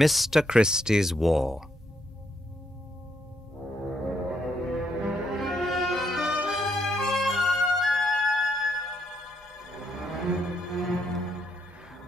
Mr. Christie's War.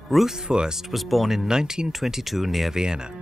Ruth Fuerst was born in 1922 near Vienna.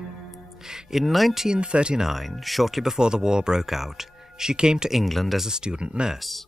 In 1939, shortly before the war broke out, she came to England as a student nurse.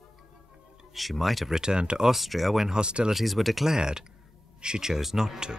She might have returned to Austria when hostilities were declared. She chose not to.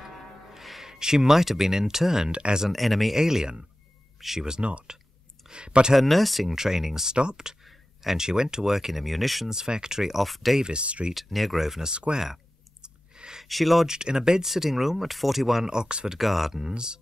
She might have been interned as an enemy alien. She was not. But her nursing training stopped, and she went to work in a munitions factory off Davies Street near Grosvenor Square. She lodged in a bed-sitting room at 41 Oxford Gardens,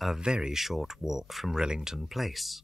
a very short walk from Rillington Place.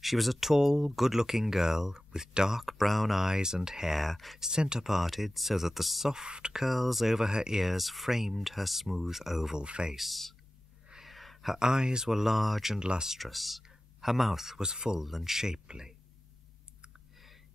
She was a tall, good-looking girl with dark brown eyes and hair centre-parted so that the soft curls over her ears framed her smooth oval face. Her eyes were large and lustrous. Her mouth was full and shapely.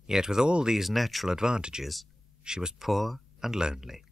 Yet with all these natural advantages, she was poor and lonely.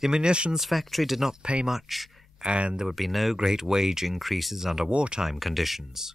The munitions factory did not pay much, and there would be no great wage increases under wartime conditions.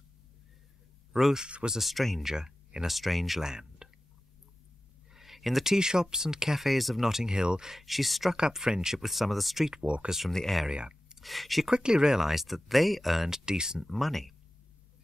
Ruth was a stranger in a strange land. In the tea shops and cafes of Notting Hill, she struck up friendship with some of the street walkers from the area. She quickly realized that they earned decent money,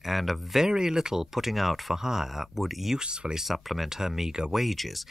and a very little putting out for hire would usefully supplement her meagre wages.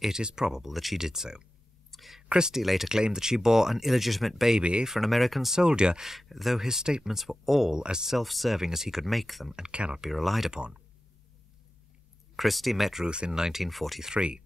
It is probable that she did so. Christie later claimed that she bore an illegitimate baby for an American soldier, though his statements were all as self-serving as he could make them and cannot be relied upon. Christie met Ruth in 1943.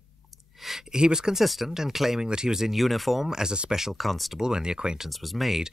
He was consistent in claiming that he was in uniform as a special constable when the acquaintance was made,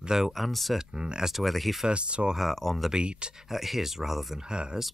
though uncertain as to whether he first saw her on the beat, uh, his rather than hers,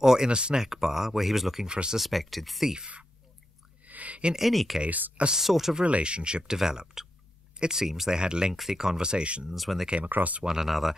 or in a snack bar where he was looking for a suspected thief. In any case, a sort of relationship developed. It seems they had lengthy conversations when they came across one another.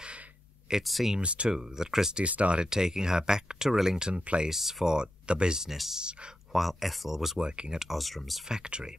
It seems, too, that Christie started taking her back to Rillington Place for the business, while Ethel was working at Osram's factory.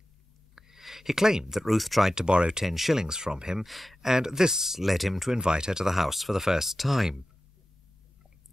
He claimed that Ruth tried to borrow ten shillings from him, and this led him to invite her to the house for the first time.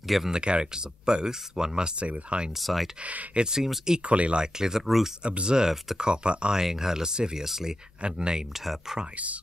Given the characters of both, one must say with hindsight, it seems equally likely that Ruth observed the copper eyeing her lasciviously and named her price.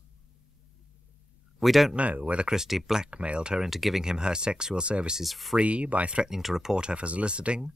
We don't know whether Christie blackmailed her into giving him her sexual services free by threatening to report her for soliciting,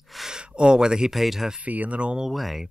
or whether he paid her fee in the normal way.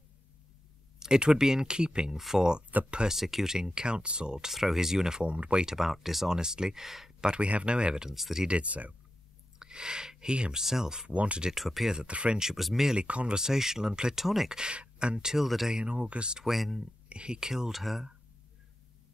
It would be in keeping for the persecuting counsel to throw his uniformed weight about dishonestly, but we have no evidence that he did so. He himself wanted it to appear that the friendship was merely conversational and platonic, until the day in August when he killed her.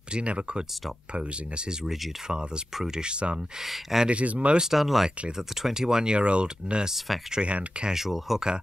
But he never could stop posing as his rigid father's prudish son, and it is most unlikely that the twenty-one-year-old nurse factory hand casual hooker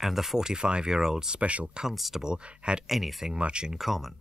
and the forty-five-year-old special constable had anything much in common.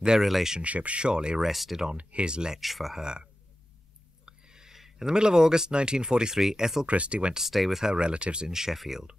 Their relationship surely rested on his lech for her. In the middle of August 1943, Ethel Christie went to stay with her relatives in Sheffield.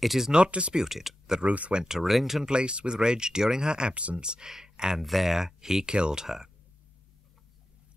It is not disputed that Ruth went to Rillington Place with Reg during her absence, and there he killed her.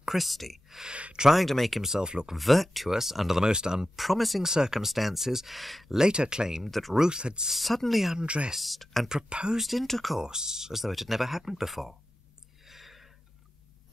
Christie, trying to make himself look virtuous under the most unpromising circumstances, later claimed that Ruth had suddenly undressed and proposed intercourse as though it had never happened before.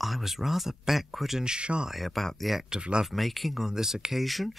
I was rather backward and shy about the act of love-making on this occasion,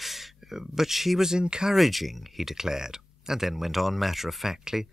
but she was encouraging, he declared, and then went on matter-of-factly,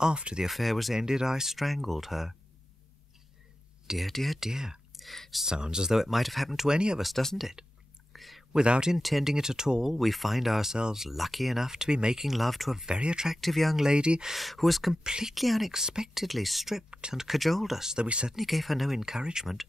After the affair was ended, I strangled her. Dear, dear, dear. Sounds as though it might have happened to any of us, doesn't it? Without intending it at all, we find ourselves lucky enough to be making love to a very attractive young lady who has completely unexpectedly stripped and cajoled us, though we certainly gave her no encouragement.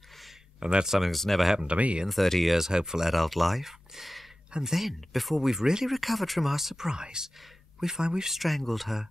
And that's something that's never happened to me in thirty years' hopeful adult life. And then, before we've really recovered from our surprise, we find we've strangled her.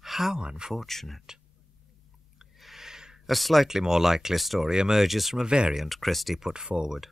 How unfortunate. A slightly more likely story emerges from a variant Christie put forward.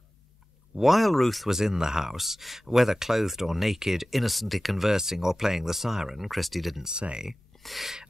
While Ruth was in the house, whether clothed or naked, innocently conversing or playing the siren, Christie didn't say,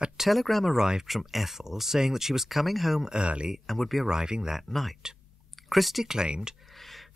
a telegram arrived from Ethel saying that she was coming home early and would be arriving that night. Christie claimed,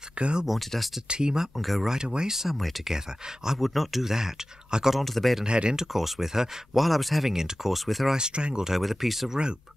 The girl wanted us to team up and go right away somewhere together. I would not do that. I got onto the bed and had intercourse with her. While I was having intercourse with her, I strangled her with a piece of rope.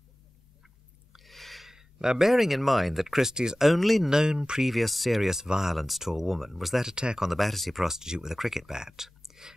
Now, bearing in mind that Christie's only known previous serious violence to a woman was that attack on the Battersea prostitute with a cricket bat,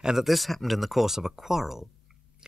and that this happened in the course of a quarrel,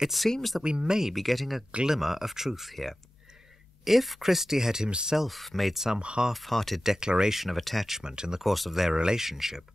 it seems that we may be getting a glimmer of truth here. If Christie had himself made some half-hearted declaration of attachment in the course of their relationship,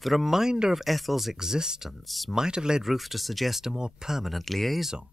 the reminder of Ethel's existence might have led Ruth to suggest a more permanent liaison.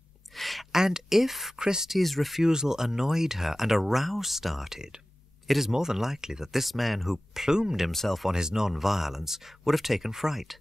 And if Christie's refusal annoyed her and a row started, it is more than likely that this man who plumed himself on his non-violence would have taken fright.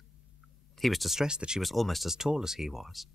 He was distressed that she was almost as tall as he was,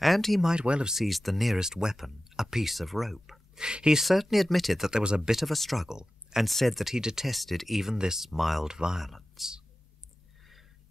and he might well have seized the nearest weapon, a piece of rope. He certainly admitted that there was a bit of a struggle, and said that he detested even this mild violence.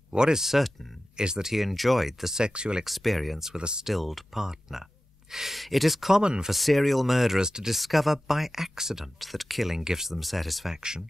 What is certain is that he enjoyed the sexual experience with a stilled partner. It is common for serial murderers to discover by accident that killing gives them satisfaction.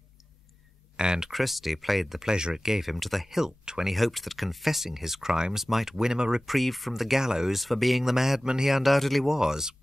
And Christie played the pleasure it gave him to the hilt when he hoped that confessing his crimes might win him a reprieve from the gallows for being the madman he undoubtedly was.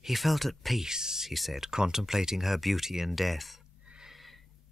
He felt at peace, he said, contemplating her beauty in death.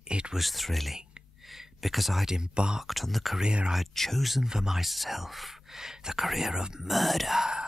It was thrilling, because I'd embarked on the career I'd chosen for myself, the career of murder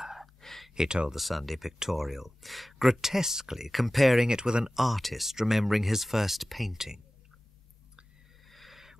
he told the Sunday Pictorial, grotesquely comparing it with an artist remembering his first painting.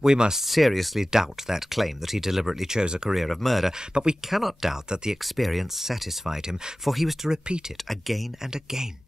We must seriously doubt that claim that he deliberately chose a career of murder, but we cannot doubt that the experience satisfied him, for he was to repeat it again and again.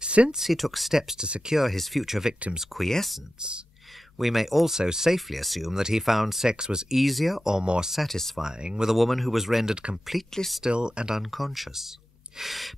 Since he took steps to secure his future victim's quiescence, we may also safely assume that he found sex was easier or more satisfying with a woman who was rendered completely still and unconscious.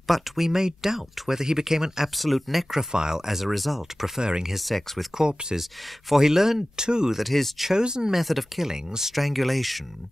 But we may doubt whether he became an absolute necrophile as a result, preferring his sex with corpses, for he learned too that his chosen method of killing, strangulation,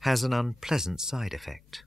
has an unpleasant side effect.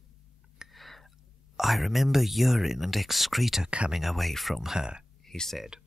I remember urine and excreta coming away from her, he said.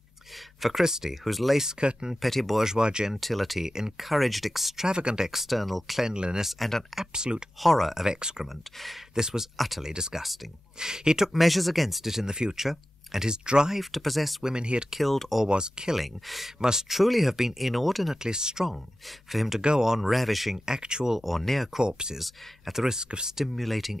For Christie, whose lace-curtained petty bourgeois gentility encouraged extravagant external cleanliness and an absolute horror of excrement, this was utterly disgusting. He took measures against it in the future, and his drive to possess women he had killed or was killing must truly have been inordinately strong for him to go on ravishing actual or near corpses at the risk of stimulating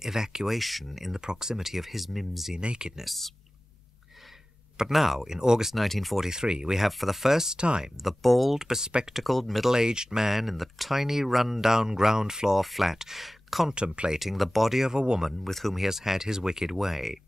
evacuation in the proximity of his mimsy nakedness. But now, in August 1943, we have for the first time the bald, bespectacled, middle-aged man in the tiny, run-down ground-floor flat contemplating the body of a woman with whom he has had his wicked way.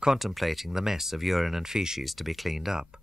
Contemplating the mess of urine and feces to be cleaned up.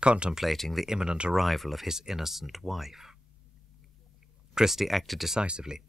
Contemplating the imminent arrival of his innocent wife. Christie acted decisively.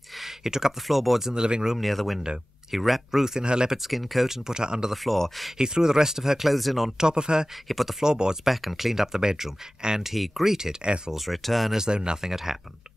He took up the floorboards in the living room near the window. He wrapped Ruth in her leopard skin coat and put her under the floor. He threw the rest of her clothes in on top of her. He put the floorboards back and cleaned up the bedroom. And he greeted Ethel's return as though nothing had happened.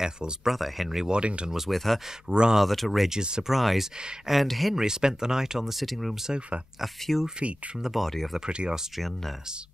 Ethel's brother, Henry Waddington, was with her, rather to Reg's surprise, and Henry spent the night on the sitting-room sofa, a few feet from the body of the pretty Austrian nurse.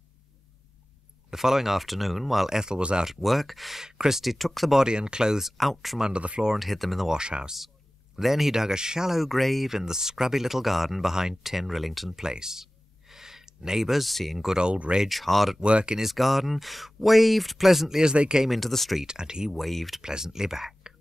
The following afternoon, while Ethel was out at work, Christie took the body and clothes out from under the floor and hid them in the wash-house. Then he dug a shallow grave in the scrubby little garden behind 10 Rillington Place. Neighbours, seeing good old Reg hard at work in his garden, waved pleasantly as they came into the street, and he waved pleasantly back.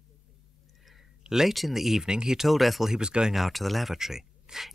Late in the evening he told Ethel he was going out to the lavatory.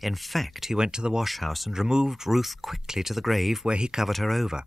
In fact, he went to the wash-house and removed Ruth quickly to the grave, where he covered her over.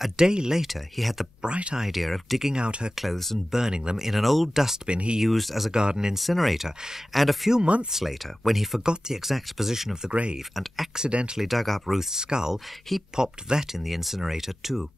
A day later, he had the bright idea of digging out her clothes and burning them in an old dustbin he used as a garden incinerator, and a few months later, when he forgot the exact position of the grave and accidentally dug up Ruth's skull, he popped that in the incinerator too.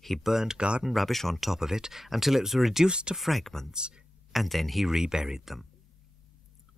He burned garden rubbish on top of it until it was reduced to fragments, and then he reburied them.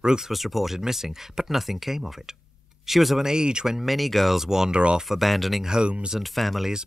Ruth was reported missing, but nothing came of it. She was of an age when many girls wander off, abandoning homes and families.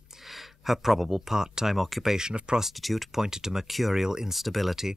Her probable part-time occupation of prostitute pointed to mercurial instability.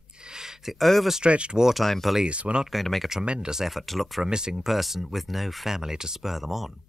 The overstretched wartime police were not going to make a tremendous effort to look for a missing person with no family to spur them on.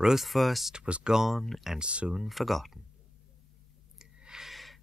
Ruth Fuerst was gone and soon forgotten.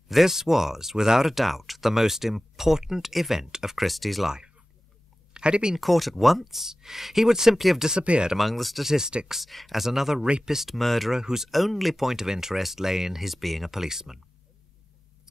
This was, without a doubt, the most important event of Christie's life. Had he been caught at once, he would simply have disappeared among the statistics as another rapist murderer whose only point of interest lay in his being a policeman.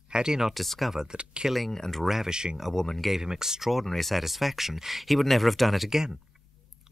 Had he not discovered that killing and ravishing a woman gave him extraordinary satisfaction, he would never have done it again.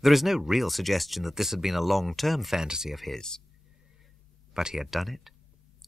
There is no real suggestion that this had been a long-term fantasy of his. But he had done it.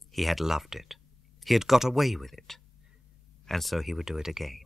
He had loved it. He had got away with it. And so he would do it again.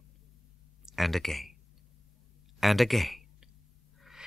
And again and again,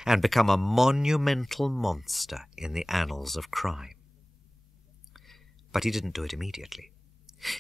and become a monumental monster in the annals of crime. But he didn't do it immediately.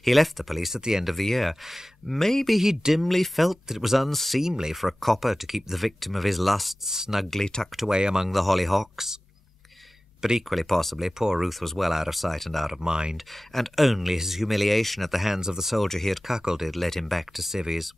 He left the police at the end of the year. Maybe he dimly felt that it was unseemly for a copper to keep the victim of his lust snugly tucked away among the hollyhocks. But equally possibly poor Ruth was well out of sight and out of mind, and only his humiliation at the hands of the soldier he had cuckolded led him back to civvies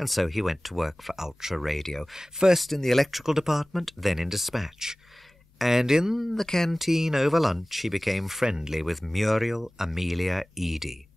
and so he went to work for Ultra Radio, first in the electrical department, then in dispatch. And in the canteen over lunch he became friendly with Muriel Amelia Eady.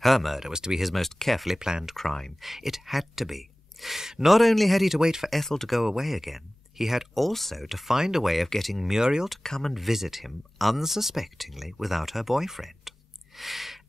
Her murder was to be his most carefully planned crime. It had to be. Not only had he to wait for Ethel to go away again, he had also to find a way of getting Muriel to come and visit him unsuspectingly without her boyfriend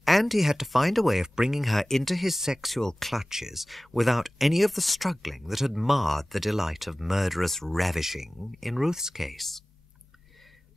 and he had to find a way of bringing her into his sexual clutches without any of the struggling that had marred the delight of murderous ravishing in Ruth's case.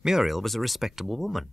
Muriel was a respectable woman.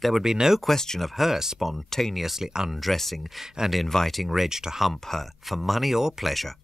There would be no question of her spontaneously undressing and inviting Reg to hump her for money or pleasure.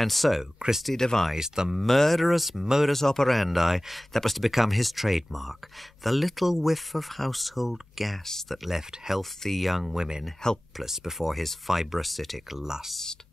And so Christie devised the murderous modus operandi that was to become his trademark, the little whiff of household gas that left healthy young women helpless before his fibrocytic lust.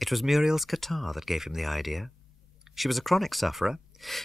It was Muriel's catarrh that gave him the idea. She was a chronic sufferer,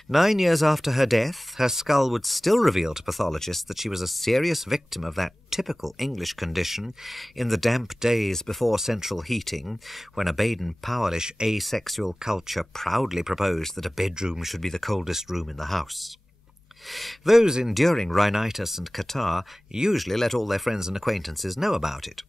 Nine years after her death, her skull would still reveal to pathologists that she was a serious victim of that typical English condition in the damp days before central heating, when a Baden-Powellish asexual culture proudly proposed that a bedroom should be the coldest room in the house. Those enduring rhinitis and catarrh usually let all their friends and acquaintances know about it.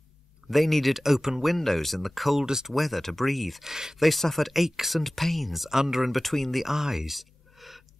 They needed open windows in the coldest weather to breathe. They suffered aches and pains under and between the eyes.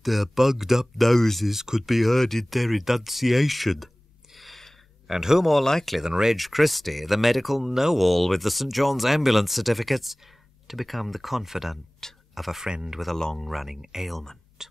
Their bugged up noses could be heard in their enunciation. And who more likely than Reg Christie, the medical know-all with the St. John's ambulance certificates, to become the confidant of a friend with a long-running ailment?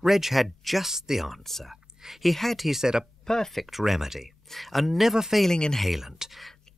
Reg had just the answer. He had, he said, a perfect remedy, a never-failing inhalant.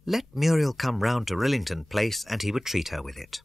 Let Muriel come round to Rillington Place, and he would treat her with it.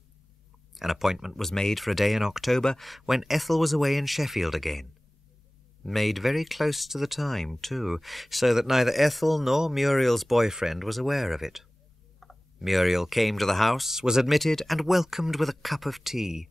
An appointment was made for a day in October when Ethel was away in Sheffield again. Made very close to the time, too, so that neither Ethel nor Muriel's boyfriend was aware of it. Muriel came to the house, was admitted, and welcomed with a cup of tea.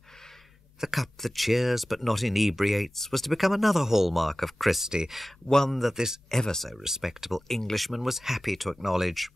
The cup that cheers but not inebriates was to become another hallmark of Christie, one that this ever so respectable Englishman was happy to acknowledge.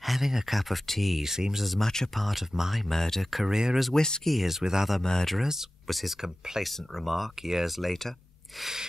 Having a cup of tea seems as much a part of my murder career as whisky is with other murderers, was his complacent remark years later.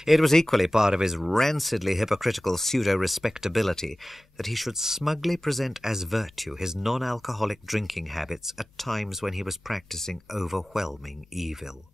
It was equally part of his rancidly hypocritical pseudo-respectability that he should smugly present as virtue his non-alcoholic drinking habits at times when he was practicing overwhelming evil.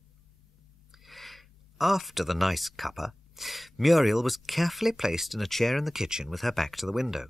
After the nice cuppa, Muriel was carefully placed in a chair in the kitchen with her back to the window.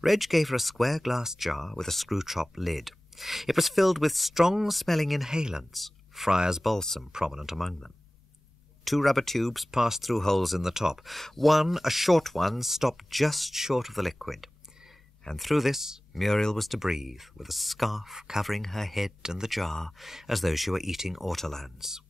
Reg gave her a square glass jar with a screw-top lid. It was filled with strong-smelling inhalants, friar's balsam prominent among them. Two rubber tubes passed through holes in the top. One, a short one, stopped just short of the liquid. And through this Muriel was to breathe, with a scarf covering her head and the jar, as though she were eating ortolans.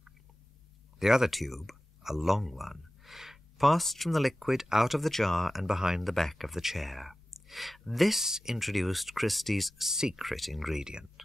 The other tube, a long one, passed from the liquid out of the jar and behind the back of the chair. This introduced Christie's secret ingredient.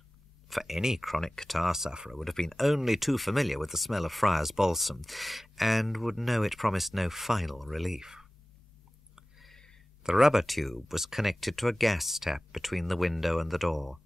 For any chronic catarrh sufferer would have been only too familiar with the smell of Friar's balsam, and would know it promised no final relief. The rubber tube was connected to a gas tap between the window and the door.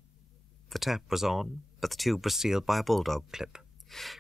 The tap was on, but the tube was sealed by a bulldog clip.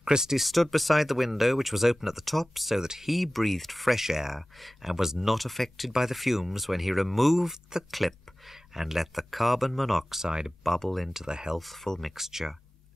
Christie stood beside the window, which was open at the top, so that he breathed fresh air and was not affected by the fumes when he removed the clip and let the carbon monoxide bubble into the healthful mixture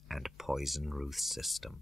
and poison Ruth's system.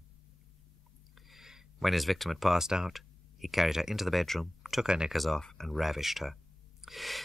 When his victim had passed out, he carried her into the bedroom, took her knickers off, and ravished her.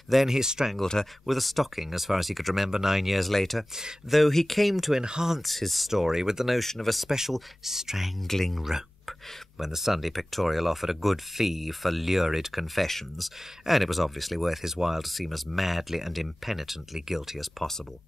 Then he strangled her with a stocking, as far as he could remember nine years later, though he came to enhance his story with the notion of a special strangling rope when the Sunday Pictorial offered a good fee for lurid confessions, and it was obviously worth his while to seem as madly and impenitently guilty as possible.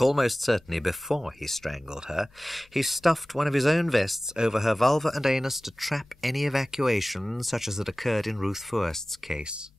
Almost certainly before he strangled her, he stuffed one of his own vests over her vulva and anus to trap any evacuation such as had occurred in Ruth Fuerst's case.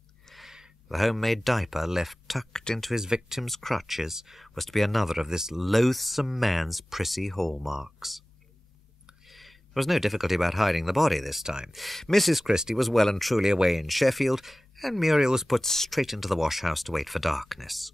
The homemade diaper left tucked into his victim's crutches was to be another of this loathsome man's prissy hallmarks. There was no difficulty about hiding the body this time. Mrs. Christie was well and truly away in Sheffield, and Muriel was put straight into the wash-house to wait for darkness.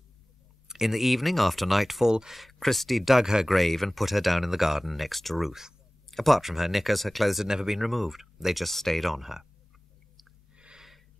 In the evening, after nightfall, Christie dug her grave and put her down in the garden next to Ruth. Apart from her knickers, her clothes had never been removed. They just stayed on her.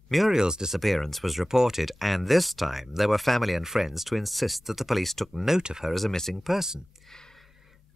Muriel's disappearance was reported, and this time there were family and friends to insist that the police took note of her as a missing person.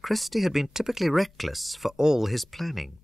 Christie had been typically reckless for all his planning.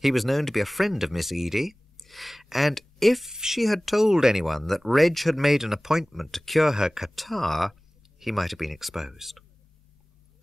He was known to be a friend of Miss Eady, and if she had told anyone that Reg had made an appointment to cure her catarrh, he might have been exposed.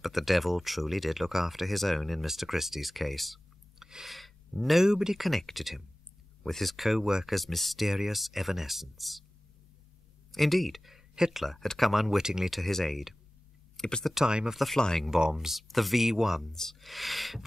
But the devil truly did look after his own in Mr. Christie's case. Nobody connected him with his co-worker's mysterious evanescence. Indeed, Hitler had come unwittingly to his aid. It was the time of the flying bombs, the V-1s.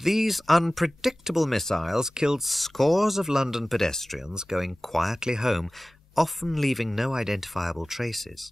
These unpredictable missiles killed scores of London pedestrians going quietly home, often leaving no identifiable traces.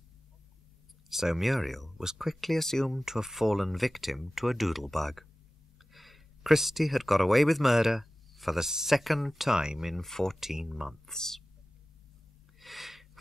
So Muriel was quickly assumed to have fallen victim to a doodlebug. Christie had got away with murder for the second time in fourteen months.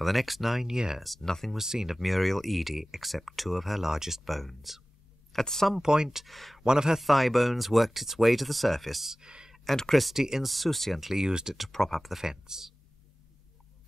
For the next nine years, nothing was seen of Muriel Eady except two of her largest bones. At some point, one of her thigh bones worked its way to the surface, and Christie insouciantly used it to prop up the fence.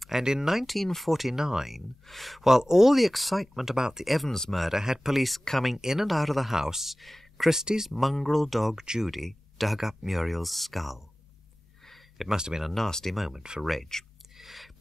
And in 1949, while all the excitement about the Evans murder had police coming in and out of the house, Christie's mongrel dog Judy dug up Muriel's skull. It must have been a nasty moment for Reg.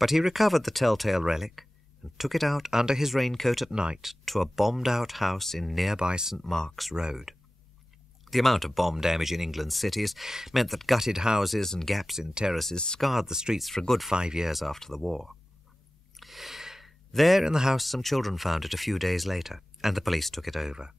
But he recovered the telltale relic and took it out under his raincoat at night to a bombed-out house in nearby St. Mark's Road. The amount of bomb damage in England's cities meant that gutted houses and gaps in terraces scarred the streets for a good five years after the war. There in the house some children found it a few days later, and the police took it over.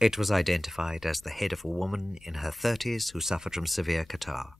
It was identified as the head of a woman in her thirties who suffered from severe catarrh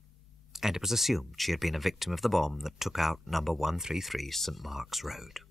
and it was assumed she had been a victim of the bomb that took out number 133 St. Mark's Road.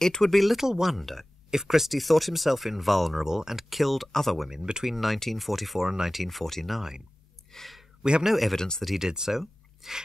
It would be little wonder if Christie thought himself invulnerable and killed other women between 1944 and 1949. We have no evidence that he did so,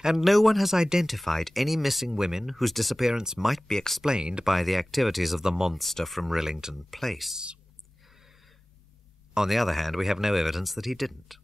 and no one has identified any missing women whose disappearance might be explained by the activities of the monster from Rillington Place. On the other hand, we have no evidence that he didn't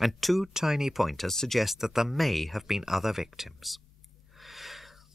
and two tiny pointers suggest that there may have been other victims.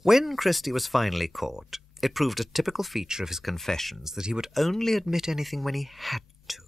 When Christie was finally caught, it proved a typical feature of his confessions that he would only admit anything when he had to.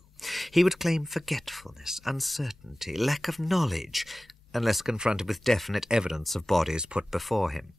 He would claim forgetfulness, uncertainty, lack of knowledge, unless confronted with definite evidence of bodies put before him.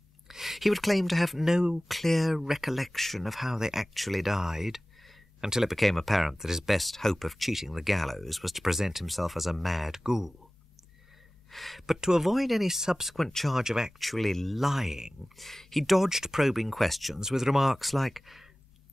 He would claim to have no clear recollection of how they actually died, until it became apparent that his best hope of cheating the gallows was to present himself as a mad ghoul. But to avoid any subsequent charge of actually lying, he dodged probing questions with remarks like,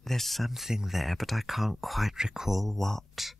There's something there, but I can't quite recall what.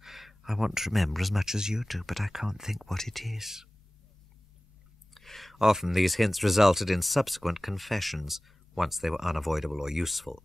I want to remember as much as you do, but I can't think what it is. Often these hints resulted in subsequent confessions, once they were unavoidable or useful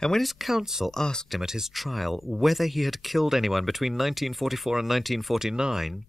and when his counsel asked him at his trial whether he had killed anyone between 1944 and 1949,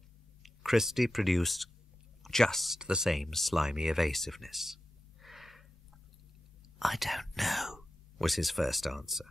Christie produced just the same slimy evasiveness. I don't know, was his first answer.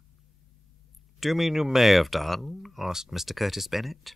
Do you mean you may have done? asked Mr. Curtis Bennett.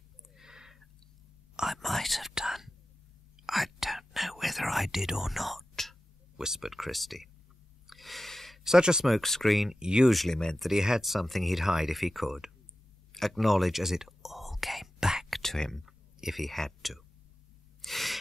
I might have done. I don't know whether I did or not, whispered Christie. Such a smoke screen usually meant that he had something he'd hide if he could, acknowledge as it all came back to him if he had to.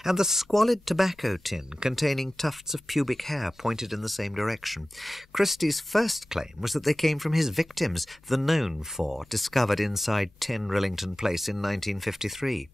And the squalid tobacco tin containing tufts of pubic hair pointed in the same direction. Christie's first claim was that they came from his victims, the known four, discovered inside 10 Rillington Place in 1953.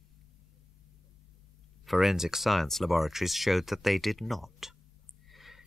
Forensic science laboratories showed that they did not.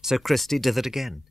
So Christie dithered again.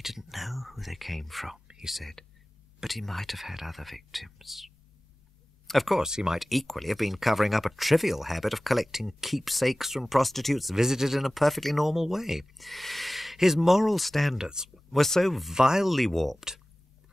He didn't know who they came from, he said, but he might have had other victims. Of course, he might equally have been covering up a trivial habit of collecting keepsakes from prostitutes visited in a perfectly normal way. His moral standards were so vilely warped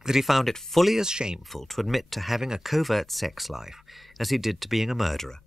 that he found it fully as shameful to admit to having a covert sex life as he did to being a murderer.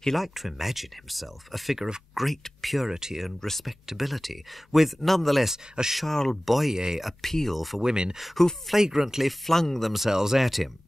He liked to imagine himself a figure of great purity and respectability, with nonetheless a Charles Boyer appeal for women who flagrantly flung themselves at him.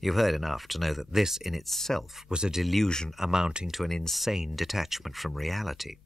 You've heard enough to know that this in itself was a delusion amounting to an insane detachment from reality.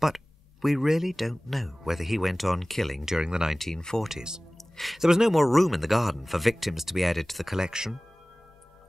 But we really don't know whether he went on killing during the 1940s. There was no more room in the garden for victims to be added to the collection.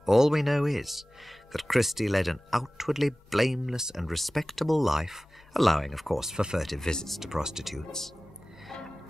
All we know is that Christie led an outwardly blameless and respectable life, allowing, of course, for furtive visits to prostitutes,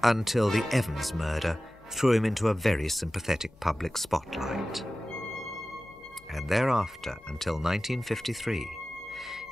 until the Evans murder threw him into a very sympathetic public spotlight. And thereafter, until 1953,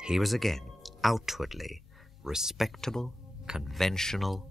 he was again outwardly respectable, conventional,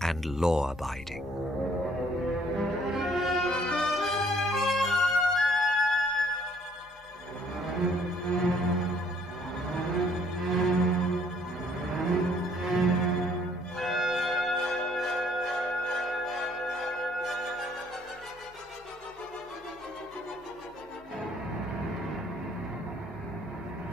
and law abiding.